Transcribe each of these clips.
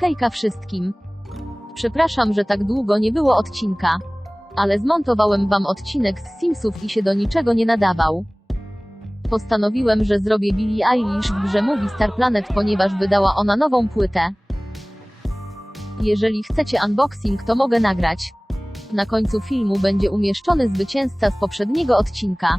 Hejka wszystkim. Przepraszam, że tak długo nie było odcinka. Ale zmontowałem wam odcinek z Simsów i się do niczego nie nadawał. Postanowiłem, że zrobię Billie Eilish w grze Star Planet, ponieważ wydała ona nową płytę. Jeżeli chcecie unboxing, to mogę nagrać. Na końcu filmu będzie umieszczony zwycięzca z poprzedniego odcinka.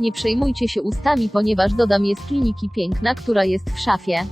Nie przejmujcie się ustami, ponieważ dodam je z kliniki piękna, która jest w szafie.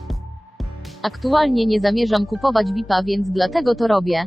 Aktualnie nie zamierzam kupować VIP-a, więc dlatego to robię.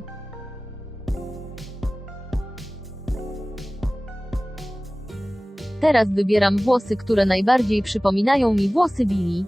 Teraz wybieram włosy, które najbardziej przypominają mi włosy Billy.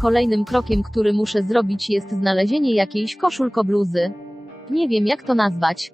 Kolejnym krokiem, który muszę zrobić jest znalezienie jakiejś koszulko bluzy. Nie wiem jak to nazwać.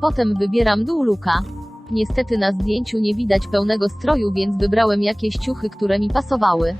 Potem wybieram dół luka. Niestety na zdjęciu nie widać pełnego stroju, więc wybrałem jakieś ciuchy, które mi pasowały.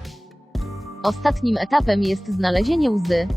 Ostatnim etapem jest znalezienie łzy.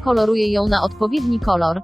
Koloruję ją na odpowiedni kolor.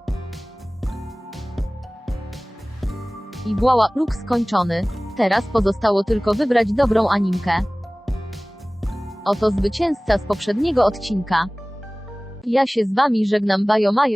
I voila, look skończony. Teraz pozostało tylko wybrać dobrą animkę. Oto zwycięzca z poprzedniego odcinka. Ja się z wami żegnam Bajo Majo